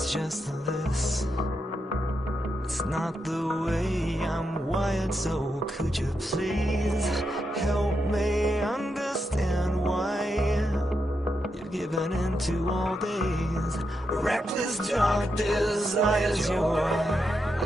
It's just this. It's not the way I'm wired, so could you please help me understand why you've given into all these reckless, dark desires? You're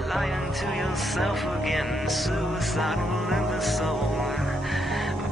lying to yourself again, suicidal in the soul,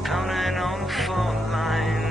pounding on the fault line.